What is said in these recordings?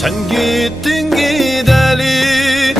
Sen gittin gideli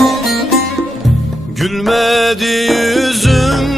Gülmedi yüzüm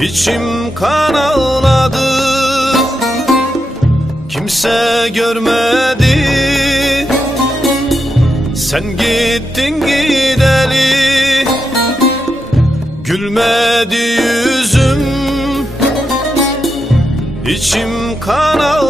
İçim kan ağladı Kimse görmedi. Sen gittin gideli Gülmedi yüzüm İçim kan ağladı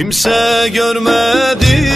Kimse görmedi.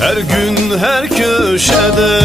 Her gün her köşede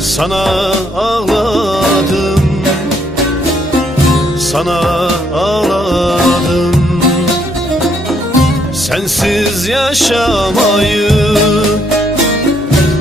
Sana ağladım. Sana ağladım. Sensiz yaşamayı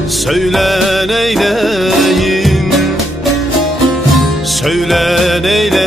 Söyle neyleyim? Söyle neyleyim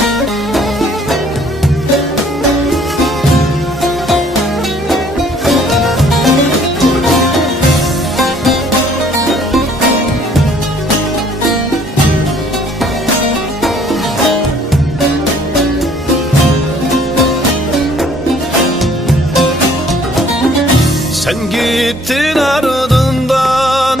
Sen gittin ardından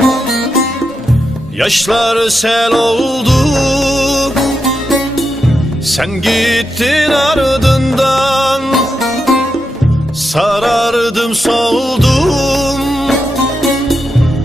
Yaşlar sel oldu. Sen gittin ardından Sarardım soldum.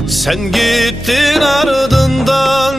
Sen gittin ardından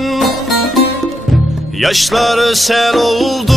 Yaşlar sel oldu.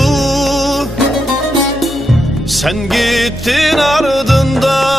Sen gittin ardından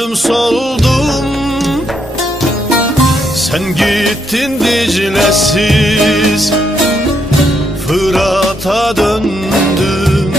Sarardım soldum. Sen gittin Dicle'siz Fırat'a döndüm.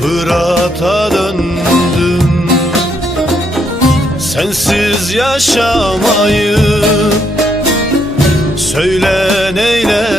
Fırat'a döndüm. Sensiz yaşamayı Söyle neyleyim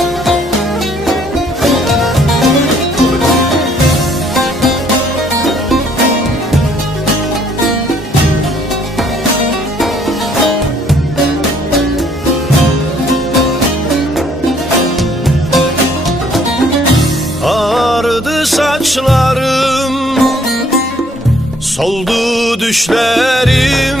Soldu düşlerim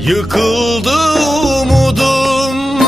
Yıkıldı umudum.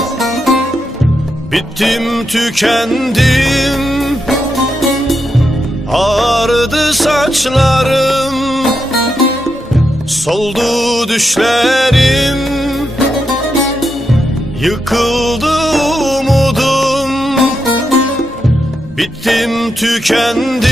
Bittim tükendim Ağardı saçlarım. Soldu düşlerim Yıkıldı umudum. Bittim tükendim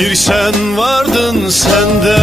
Bir sen vardın sende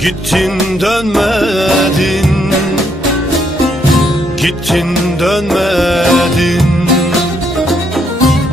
Gittin dönmedin. Gittin dönmedin.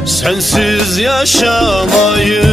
Sensiz yaşamayı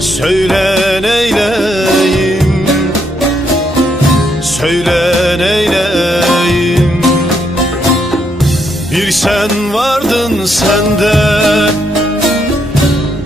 Söyle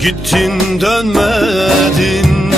Gittin dönmedin.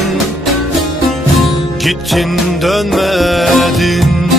Gittin dönmedin.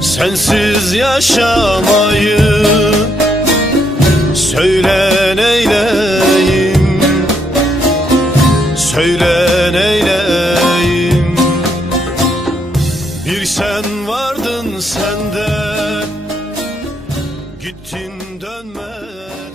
Sensiz yaşamayı Söyle neyleyim? Söyle neyleyim? Bir sen vardın sende. Gittin dönmedin.